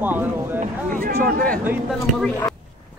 पागल हो गया। शॉट मेरे है इतना लंबा तो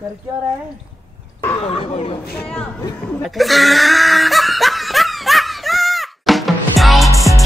कर क्या रहा है?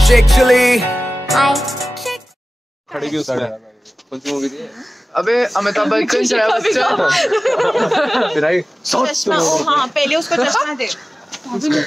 शेख चिली खड़े क्यों खड़े कौन सी मूवी थी अबे अमिताभ बच्चन चला बच्चा। फिर चश्मा ओ हाँ पहले उसको चश्मा दे।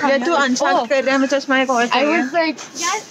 या तू अनशॉट कर रहा है मैं चश्मा एक और I चाहिए was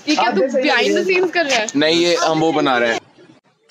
ये क्या तू behind the scenes कर रहा है? नहीं ये हम वो बना रहे हैं।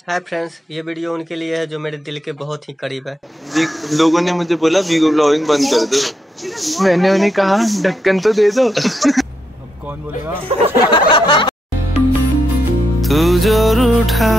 हाय फ्रेंड्स ये वीडियो उनके लिए है जो मेरे दिल के बहुत ही करीब है। लोगों ने मुझे बोला वीगो ब्लॉगिंग बंद कर दो। मैंने उन्हें कहा ढक्कन तो दे दो। अब कौन बोलेगा? तू जो रूठा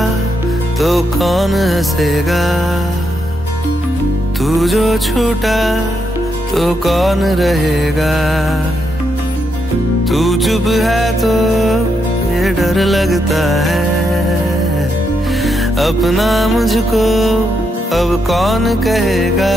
तो कौन हंसेगा? तू जो छूटा तो कौन रहेगा? तू चुप है तो ये डर लगता है। अपना मुझको अब कौन कहेगा?